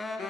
nuestra